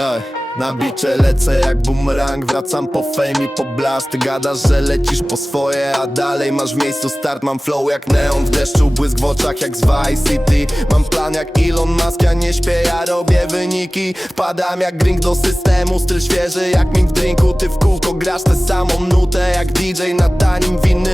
Ej, na bicze lecę jak bumerang Wracam po fame i po blast. Gadasz, że lecisz po swoje A dalej masz w miejscu start. Mam flow jak neon w deszczu Błysk w oczach jak z Vice City. Mam plan jak Elon Musk Ja nie śpię, ja robię wyniki. Wpadam jak drink do systemu Styl świeży jak mint w drinku. Ty w kółko grasz tę samą nutę Jak DJ na tanim Mam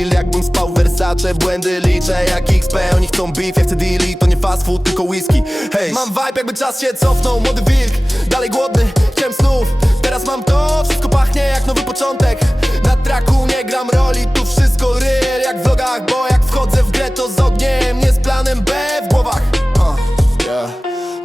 chill jakbym spał Versace. Błędy liczę jak XP Oni chcą beef, ja chcę deali. To nie fast food, tylko whisky. Hej, mam vibe jakby czas się cofnął. Młody wilk, dalej głodny Chciałem snów, teraz mam to Wszystko pachnie jak nowy początek. Na traku nie gram roli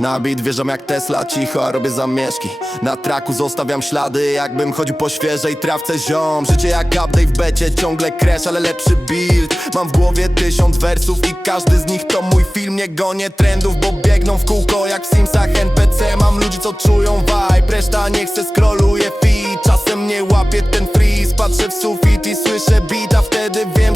Na beat wjeżdżam jak Tesla, cicho, robię zamieszki. Na traku zostawiam ślady, jakbym chodził po świeżej trawce ziom. Życie jak update w becie, ciągle crash, ale lepszy build. Mam w głowie tysiąc wersów i każdy z nich to mój film. Nie gonię trendów, bo biegną w kółko jak w Simsach NPC Mam ludzi, co czują vibe, reszta nie chce scrolluje feed. Czasem mnie łapie ten freeze, patrzę w sufit i słyszę beat A wtedy wiem,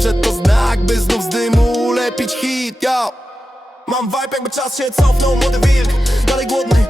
że to znak, by znów z dymu ulepić hit, yo Mam vibe jakby czas się cofnął, młody wilk. Dalej głodny,